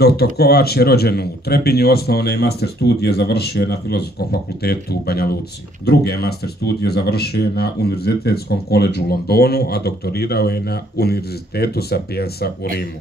Dr. Kovač je rođen u Trebinju, osnovne master studije završio je na Filozofskom fakultetu u Banja Luci. Druge master studije završio je na Univerzitetskom koleđu u Londonu, a doktorirao je na Univerzitetu Sapienza u Rimu.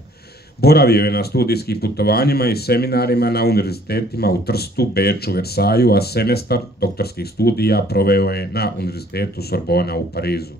Boravio je na studijskim putovanjima i seminarima na univerzitetima u Trstu, Beču, Versaju, a semestar doktorskih studija proveo je na Univerzitetu Sorbona u Parizu.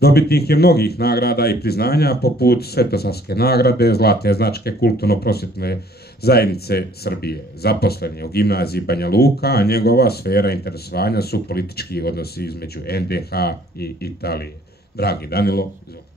Dobitnik je mnogih nagrada i priznanja poput Svetosavske nagrade, Zlate značke kulturno-prosvjetne zajednice Srbije. Zaposlen je u gimnaziji Banja Luka, a njegova sfera interesovanja su politički odnosi između NDH i Italije. Dragi Danilo, izvolite.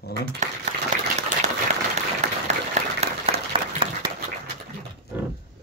Hvala.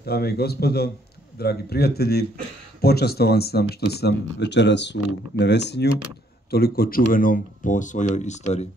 Dame i gospodo, dragi prijatelji, počastovan sam što sam večeras u Nevesinju, toliko čuvenom po svojoj istoriji.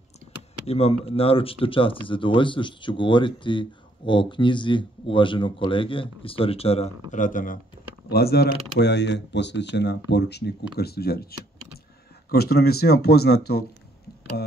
Imam naročito čast i zadovoljstvo što ću govoriti o knjizi uvaženog kolege, historičara Radana Lazara, koja je posvećena poručniku Krstu Đeriću. Kao što nam je svima poznato,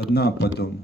napadom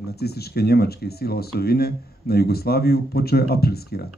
nacističke njemačke sila osovine na Jugoslaviju počeo je aprilski rat.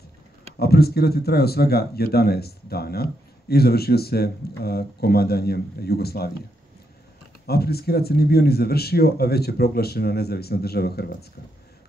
Aprilski rat je trajao svega 11 dana i završio se komadanjem Jugoslavije. Aprilski rat se nije bio ni završio, a već je proglašena nezavisna država Hrvatska.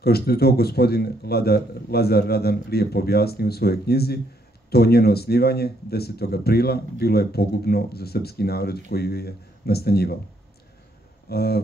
Kao što je to gospodin Lazar Radan lijepo objasnio u svojoj knjizi, to njeno osnivanje 10. aprila bilo je pogubno za srpski narod koji ju je nastanjivao.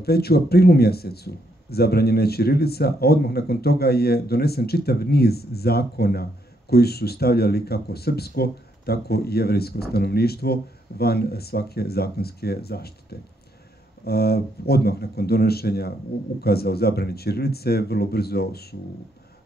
Već u aprilu mjesecu zabranjena je Čirilica, a odmah nakon toga je donesen čitav niz zakona koji su stavljali kako srpsko, tako i jevrejsko stanovništvo van svake zakonske zaštite. Odmah nakon donošenja ukaza o zabrani Čirilice, vrlo brzo su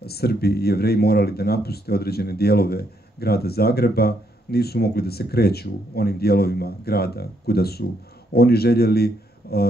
Srbi i jevreji morali da napuste određene dijelove grada Zagreba, nisu mogli da se kreću onim dijelovima grada kuda su oni željeli,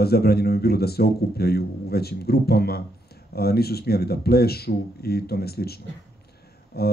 zabranjeno je bilo da se okupljaju u većim grupama, nisu smjeli da plešu i tome slično.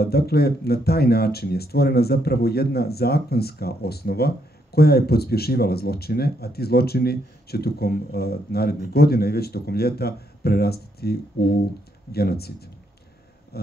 Dakle, na taj način je stvorena zapravo jedna zakonska osnova koja je podspješivala zločine, a ti zločini će tokom narednih godina i već tokom ljeta prerastiti u genocid.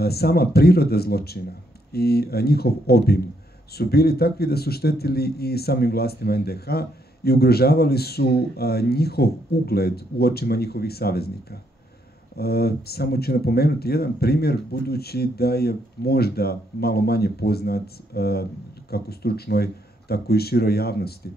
Sama priroda zločina i njihov obim su bili takvi da su štetili i samim vlastima NDH i ugrožavali su njihov ugled u očima njihovih saveznika. Samo ću napomenuti jedan primjer, budući da je možda malo manje poznat kako stručnoj, tako i široj javnosti.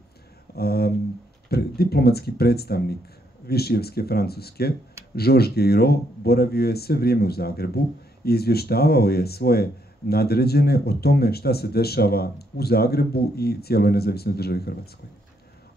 Diplomatski predstavnik Višijevske Francuske, Georges Guiraud, boravio je sve vrijeme u Zagrebu i izvještavao je svoje nadređene o tome šta se dešava u Zagrebu i cijeloj nezavisnoj državi Hrvatskoj.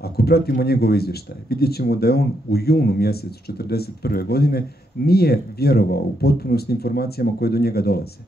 Ako pratimo njegove izvještaje, vidjet ćemo da je on u junu mjesecu 1941. godine nije vjerovao u potpunost informacijama koje do njega dolaze.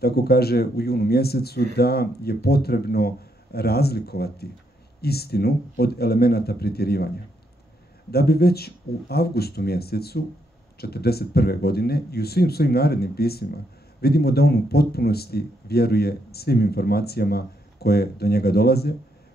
Tako kaže u junu mjesecu da je potrebno razlikovati istinu od elemenata pretjerivanja. Da bi već u avgustu mjesecu 1941. godine i u svim svojim narednim pismima vidimo da on u potpunosti vjeruje svim informacijama koje do njega dolaze,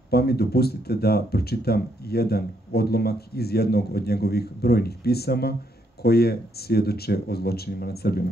pa mi dopustite da pročitam jedan odlomak iz jednog od njegovih brojnih pisama koje svjedoče o zločinima nad Srbima.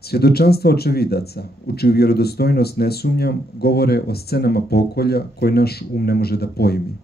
Svjedočanstva očevidaca, u čiju vjerodostojnost ne sumnjam, govore o scenama pokolja koje naš um ne može da pojmi.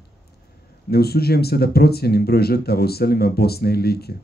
Ne usuđujem se da procijenim broj žrtava u selima Bosne i Like.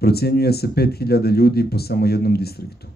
Procjenjuje se 5000 ljudi po samo jednom distriktu.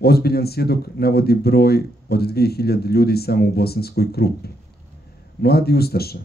Ozbiljan svjedok navodi broj od 2000 ljudi samo u Bosanskoj krupi. Mladi Ustaša,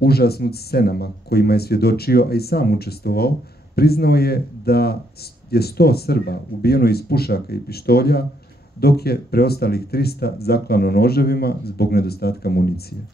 užasnut scenama kojima je svjedočio, a i sam učestvovao, priznao je da je sto Srba ubijeno iz pušaka i pištolja, dok je preostalih 300 zaklano noževima zbog nedostatka municije.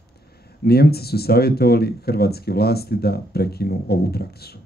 Nijemci su savjetovali hrvatske vlasti da prekinu ovu praksu.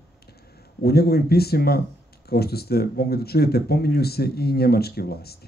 U njegovim pisima kao što ste mogli da čujete, pominju se i njemačke vlasti.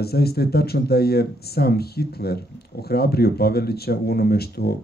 Zaista je tačno da je sam Hitler ohrabrio Pavelića u onome što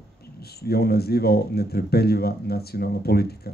je on nazivao netrpeljiva nacionalna politika.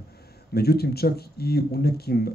Međutim, čak i u nekim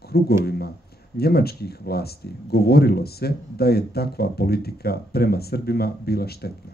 krugovima njemačkih vlasti govorilo se da je takva politika prema Srbima bila štetna.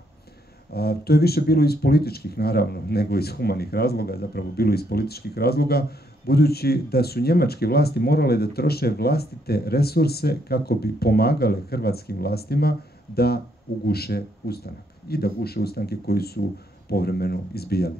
to je više bilo iz političkih, naravno, nego iz humanih razloga, zapravo bilo iz političkih razloga, budući da su njemačke vlasti morale da troše vlastite resurse kako bi pomagale hrvatskim vlastima da uguše ustanak i da guše ustanke koji su povremeno izbijali.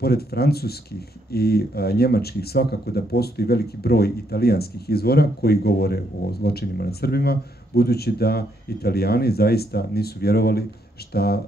Pored francuskih i njemačkih svakako da postoji veliki broj italijanskih izvora koji govore o zločinima na Srbima, budući da italijani zaista nisu vjerovali šta,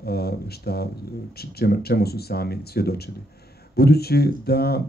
šta, čemu su sami svjedočili. Budući da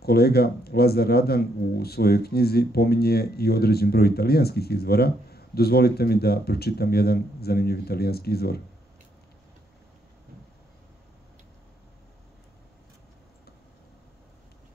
kolega Lazar Radan u svojoj knjizi pominje i određen broj italijanskih izvora, dozvolite mi da pročitam jedan zanimljiv italijanski izvor.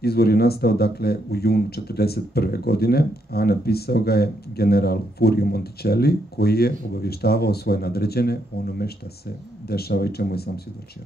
Izvor je nastao dakle u junu 1941. godine, a napisao ga je general Furio Monticelli, koji je obavještavao svoje nadređene onome šta se dešava i čemu je sam svjedočio.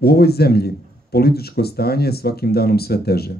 U ovoj zemlji političko stanje je svakim danom sve teže.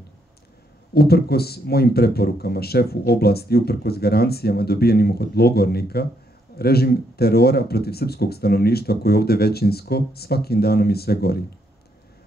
Uprkos mojim preporukama šefu oblasti i uprkos garancijama dobijenim od logornika, režim terora protiv srpskog stanovništva koje je ovdje većinsko svakim danom je sve gori.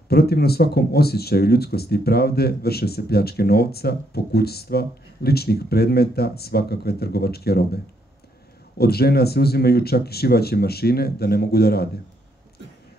Protivno svakom osjećaju ljudskosti i pravde vrše se pljačke novca, pokućstva, ličnih predmeta, svakakve trgovačke robe. Od žena se uzimaju čak i šivaće mašine da ne mogu da rade.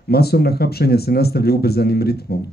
Masovna hapšenja se nastavlja ubrzanim ritmom.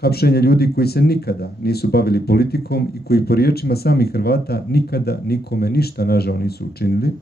Hapšenje ljudi koji se nikada nisu bavili politikom i koji po riječima samih Hrvata nikada nikome ništa nažao nisu učinili.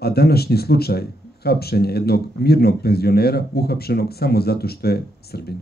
A današnji slučaj hapšenje jednog mirnog penzionera uhapšenog samo zato što je Srbin.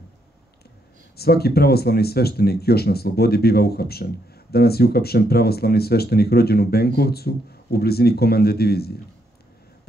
Svaki pravoslavni sveštenik još na slobodi biva uhapšen. Danas je uhapšen pravoslavni sveštenik rođen u Benkovcu u blizini komande divizije.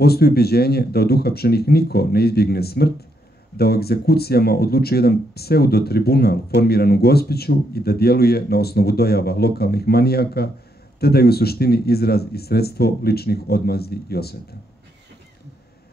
Postoji ubjeđenje da od uhapšenih niko ne izbjegne smrt, da o egzekucijama odlučuje jedan pseudo-tribunal formiran u Gospiću i da djeluje na osnovu dojava lokalnih manijaka, te da je u suštini izraz i sredstvo ličnih odmazdi i osveta.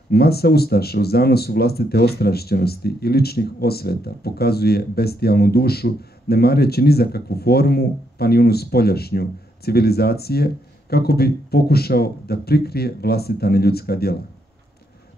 Masa ustaša u zanosu vlastite ostrašćenosti i ličnih osveta pokazuje bestijalnu dušu, ne mareći ni za kakvu formu, pa ni onu spoljašnju civilizacije, kako bi pokušao da prikrije vlastita neljudska djela.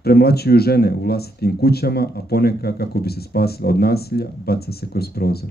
Premlaćuju žene u vlastitim kućama, a poneka kako bi se spasila od nasilja, baca se kroz prozor.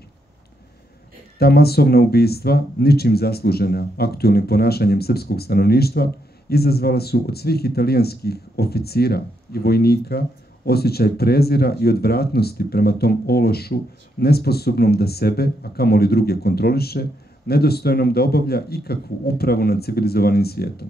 Ta masovna ubistva, ničim zaslužena aktualnim ponašanjem srpskog stanovništva, izazvala su od svih italijanskih oficira i vojnika osjećaj prezira i odvratnosti prema tom ološu, nesposobnom da sebe, a kamoli druge kontroliše, nedostojnom da obavlja ikakvu upravu nad civilizovanim svijetom.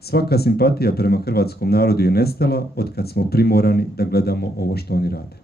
Svaka simpatija prema hrvatskom narodu je nestala od kad smo primorani da gledamo ovo što oni rade.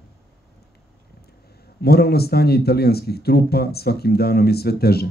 Moralno stanje italijanskih trupa svakim danom je sve teže.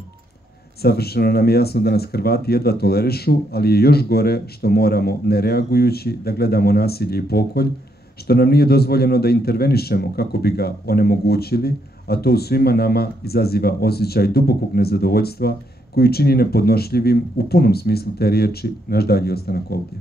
Savršeno nam je jasno da nas Hrvati jedva tolerišu, ali je još gore što moramo, ne reagujući, da gledamo nasilje i pokolj, što nam nije dozvoljeno da intervenišemo kako bi ga onemogućili, a to u svima nama izaziva osjećaj dubokog nezadovoljstva koji čini nepodnošljivim u punom smislu te riječi naš dalji ostanak ovdje.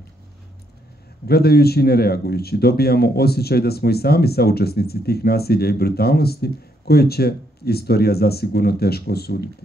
Gledajući i ne reagujući, dobijamo osjećaj da smo i sami saučesnici tih nasilja i brutalnosti koje će istorija zasigurno teško osuditi.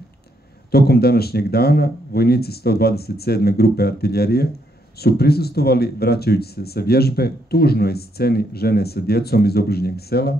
Tokom današnjeg dana vojnici 127. grupe artiljerije su prisustovali, vraćajući se sa vježbe, tužnoj sceni žene sa djecom iz obližnjeg sela,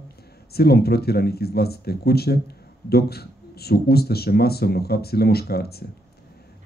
silom protiranih iz vlastite kuće, dok su Ustaše masovno hapsile muškarce.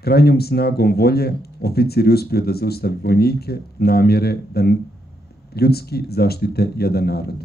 Krajnjom snagom volje oficir je uspio da zaustavi vojnike namjere da ljudski zaštite jedan narod.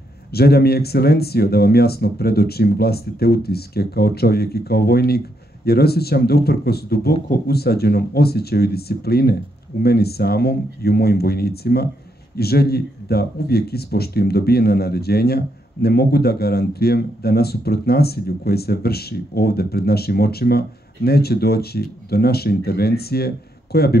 Želja mi je ekscelencijo da vam jasno predočim vlastite utiske kao čovjek i kao vojnik, jer osjećam da uprkos duboko usađenom osjećaju discipline u meni samom i u mojim vojnicima i želji da uvijek ispoštujem dobijena naređenja, ne mogu da garantujem da nasuprot nasilju koje se vrši ovdje pred našim očima neće doći do naše intervencije koja bi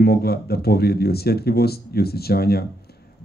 mogla da povrijedi osjetljivost i osjećanja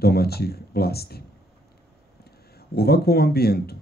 domaćih vlasti. U ovakvom ambijentu,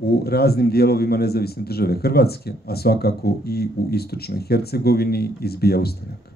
u raznim dijelovima nezavisne države Hrvatske, a svakako i u istočnoj Hercegovini, izbija ustanak.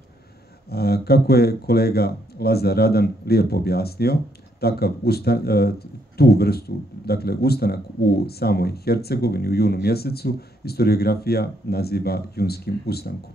Kako je kolega Lazar Radan lijepo objasnio, takav e, tu vrstu, dakle ustanak u samoj Hercegovini u junu mjesecu, historiografija naziva junskim ustankom.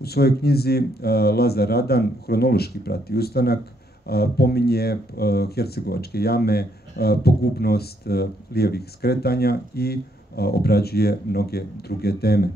U svojoj knjizi e, Lazar Radan hronološki prati ustanak, pominje Hercegovačke jame, pogubnost lijevih skretanja i obrađuje mnoge druge teme.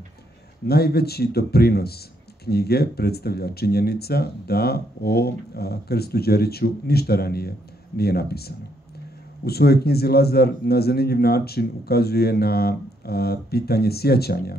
Najveći doprinos knjige predstavlja činjenica da o Krstu Đeriću ništa ranije nije napisano. U svojoj knjizi Lazar na zanimljiv način ukazuje na pitanje sjećanja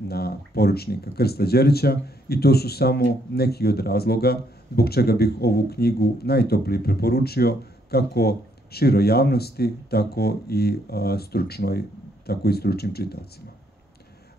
na poručnika Krsta Đerića i to su samo neki od razloga zbog čega bih ovu knjigu najtoplije preporučio kako široj javnosti, tako i stručnoj, tako i stručnim čitavcima.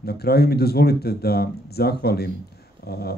Na kraju mi dozvolite da zahvalim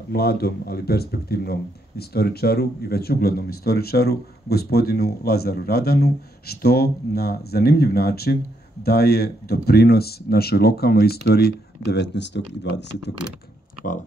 mladom, ali perspektivnom istoričaru i već uglednom istoričaru, gospodinu Lazaru Radanu, što na zanimljiv način daje doprinos našoj lokalnoj istoriji 19. i 20. vijeka. Hvala.